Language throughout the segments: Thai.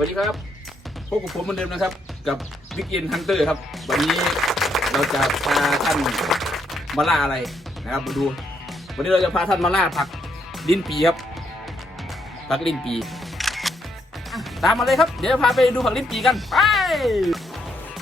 สวัสดีครับพบกับผมเหมือนเดิมนะครับ กับวิกเอนฮันเตอร์ครับ วันนี้เราจะพาท่านมาล่าอะไรนะครับมาดู วันนี้เราจะพาท่านมาล่าผักลิ้นปีครับ ผักลิ้นปี ตามมาเลยครับ เดี๋ยวพาไปดูผักลิ้นปีกันไป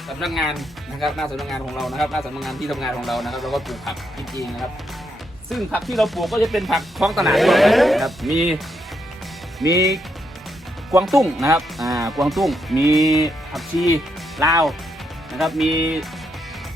สำนักงานนะครับ หน้าสำนักงานของเรานะครับ หน้าสำนักงานที่ทำงานของเรานะครับเราก็ปลูกผักจริงๆนะครับ ซึ่งผักที่เราปลูกก็จะเป็นผักท้องตลาดนะครับมีมี กวางตุ้งนะครับอ่ากวางตุ้งมีผักชีลาวนะครับมี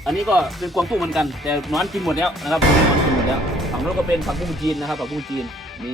อันนี้ก็เป็นกวางตุ้งเหมือนกัน แต่นอนกินหมดแล้วนะครับนอนกินหมดแล้วฝั่งนู้นก็เป็นผักบุ้งจีนนะครับผักบุ้งจีนมี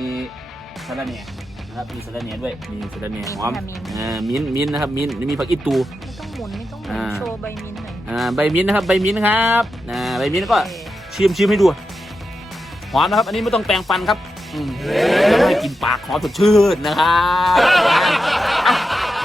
สะระแหน่นะครับมีสะระแหน่ด้วยมีสะระแหน่หอมมิ้นท์ค่ะมิ้นท์อ่ามิ้นท์มิ้นท์นะครับมิ้นท์มีผักอีตูไม่ต้องหมุนไม่ต้องหมุนอ่าโชว์ใบมิ้นท์หน่อยอ่าใบมิ้นท์นะครับใบมิ้นท์ครับอ่าใบมิ้นท์ก็โอเคชิมชิมให้ดูหอมนะครับ อันนี้ไม่ต้องแปรงฟันครับ อืมจะให้กินปากหอมสดชื่นนะครับอะ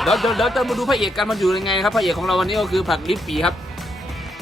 เดี๋ยวเดี๋ยวเดี๋ยวจะมาดูพระเอกกันมันอยู่ยังไงครับพระเอกของเราวันนี้ก็คือผักลิ้นปีครับ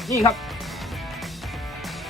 นี่ครับ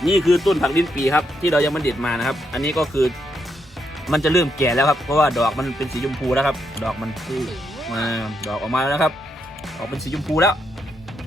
นี่คือต้นผักลิ้นปีครับ ที่เรายังไมันเด็ดมานะครับ อันนี้ก็คือ มันจะเริ่มแก่แล้วครับ เพราะว่าดอกมันเป็นสีชมพูแล้วครับ ดอกมันคือมาดอกออกมาแล้วครับ ออกเป็นสีชมพูแล้ว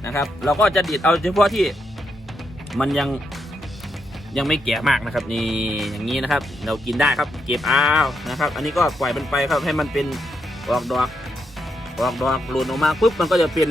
นะครับ เราก็จะเด็ดเอาเฉพาะที่มันยังยังไม่แก่มากนะครับ นี่อย่างนี้นะครับ เรากินได้ครับ เก็บเอานะครับ อันนี้ก็ปล่อยมันไปครับให้มันเป็นออกดอก ออกดอกหล่นออกมาปุ๊บมันก็จะเป็น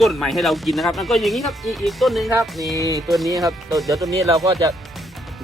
ต้นใหม่ให้เรากินนะครับ มันก็อย่างนี้ครับอีกอีกต้นหนึ่งครับนี่ต้นนี้ครับเดี๋ยวต้นนี้เราก็จะ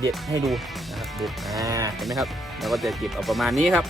เด็ดให้ดูนะครับเด็ดอ่าเห็นไหมครับเราก็จะเก็บเอาประมาณนี้ครับ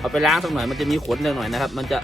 เอาไปล้างสักหน่อยมันจะมีขนหน่อยนะครับ มันจะ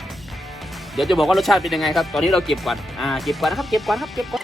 เดี๋ยวจะบอกว่ารสชาติเป็นยังไงครับ ตอนนี้เราเก็บก่อนอ่าเก็บก่อนนะครับ เก็บก่อนครับเก็บก่อน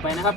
ไปนะครับ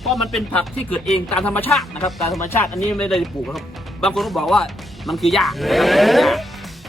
เพราะมันเป็นผักที่เกิดเองตามธรรมชาตินะครับ ตามธรรมชาติอันนี้ไม่ได้ปลูกนะครับ บางคนก็บอกว่า มันคือหญ้านะครับเป็นหญ้า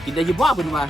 กินได้อยิบว่าเป็นว่า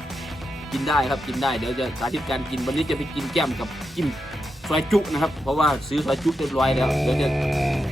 กินได้ครับกินได้เดี๋ยวจะสาธิตการกินวันนี้จะไปกินแก้มกับจิ้มซอยจุนะครับ เพราะว่าซื้อซอยจุเรียบร้อยแล้วเดี๋ยวจะ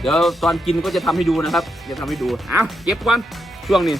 เดี๋ยวตอนกินก็จะทำให้ดูนะครับจะทำให้ดูอ้าวเก็บก่อนช่วงนี้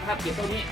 นะครับเก็บตรงนี้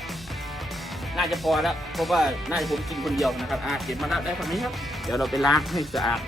น่าจะพอแล้วเพราะว่าน่าจะผมกินคนเดียวนะครับอ่าเก็บมาแล้วได้ฝั่งนี้ครับ เดี๋ยวเราไปล้างให้สะอาด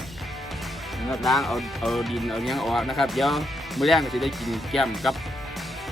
นะครับล้างเอาเอาดินเอาเนี้ยออกนะครับเดี๋ยวมื้อแรกก็จะได้กินแก้มกับ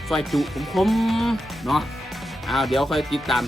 ซอยจุขมๆเนาะอ้าวเดี๋ยวค่อยติดตาม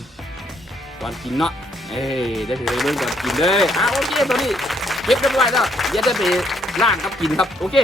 ตอนกินเนาะเอ้ยได้ไปเรื่องก่อนกินเลยอ้าวโอเคตอนนี้เก็บเรียบร้อยแล้วเดี๋ยวได้ไปล้างกับกินครับโอเค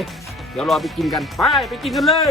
เดี๋ยวรอไปกินกันไปไปกินกันเลย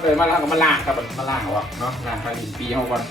เลยมาล้างกับมาล้างครับมาล้างเอาอะเนาะล้างทางดินปีเอาก่อน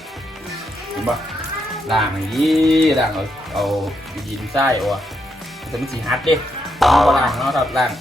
เห็นปะล้างอย่างนี้ล้างเอาเอาดินใส่เอาอะแต่มันสีฮัดเด้เอามาล้างเนาะครับล้าง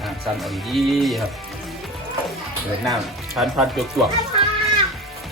ล้างสั้นเอาดีๆครับเปิดน้ำพันพันจวกจวก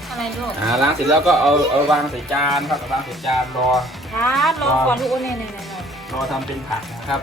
อะไรลูกๆอ่าล้างเสร็จแล้วก็เอาเอาวางใส่จานครับเอาวางใส่จานรอครับรอก่อนลูกโอ้เนี่ยเนี่ยเนี่ยรอทำเป็นผักนะครับ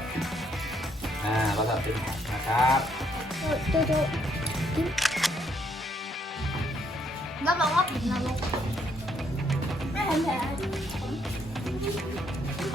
อ่าเราทำเป็นผักนะครับ แล้วบอกว่าผิดนรกไม่เห็นแผล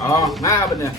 อ๋อมาครับเนี่ย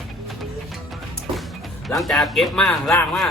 หลังจากเก็บมาล้างมา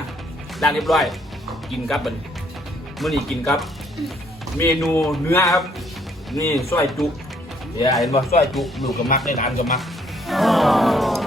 ล้างเรียบร้อย กินครับบัดนมื่อนี้กินครับ เมนูเนื้อครับ นี่ซอยจุเดี๋ยวเห็นว่าซอยจุลูกกับมักในร้านกับมัก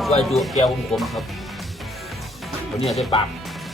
ซอยจุแก้วขมๆครับวันนี้ได้ปาก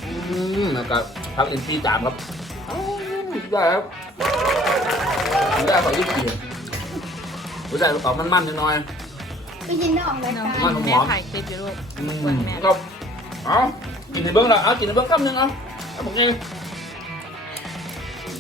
อืมแล้วก็พักเอ็นซีจามครับ ได้ครับได้ขอยี่สิบปีรู้จักออกมันๆหน่อย ไปยินได้ออกรายน้องการแม่ถ่ายคลิปอยู่ลูกๆอืมเปิดแม่ครับเอากินในเบื้องละเอากินในเบื้องคำหนึ่งเอาเอาบอกไง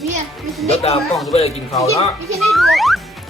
เวียพี่ชินเดี๋ได้ยวดูตากล้องจะไปกินข้าวเนาะพี่ชินได้ดู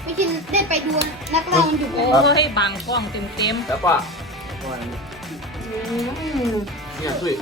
พี่ชินได้ไปดูนักเล่ามันอยู่โอ้ยบังกล้องเต็มเต็มแล้วก็เนี่ยสุย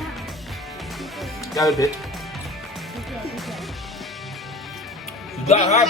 แก้วเพชร สุดยอดครับ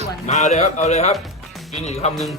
ส่วนมาเลยครับ เอาเลยครับ กินอีกคำหนึ่ง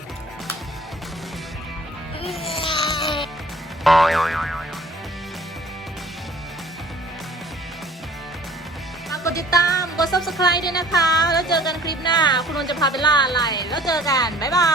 ฝากกดติดตาม กด subscribe ด้วยนะคะ แล้วเจอกันคลิปหน้า คุณนนท์จะพาไปล่าอะไร แล้วเจอกัน บ๊ายบา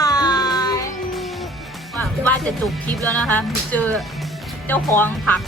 ย ว่าว่าจะจบคลิปแล้วนะคะ เจอเจ้าของผัก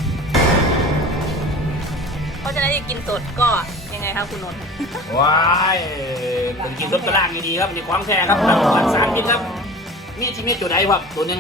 เพราะฉะนั้นจะกินสดก็ยังไงไงครับคุณนนท์ว้ายเป็นกินรสกระล่างดีๆครับนี่ของแท้ครับรักษากินครับ มีที่มีจุดใดครับตัวหนึง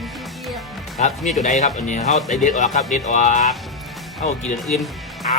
มีที่เดียวครับมีจุดใดครับอันนี้เขาเด็ดออกครับเด็ดออกเขากินอันอื่นอ่า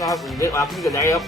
ก็เด็ดออกมีจุดใดครับ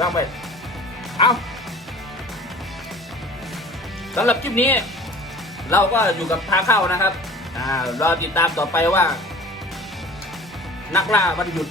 ร่างไปเอาสำหรับคลิปนี้ เราก็อยู่กับพาเข้านะครับอ่ารอติดตามต่อไปว่า นักล่าบันหยุด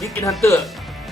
บิ๊กกินฮันเตอร์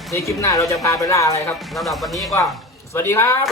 ในคลิปหน้าเราจะพาไปล่าอะไรครับสำหรับวันนี้ก็สวัสดีครับ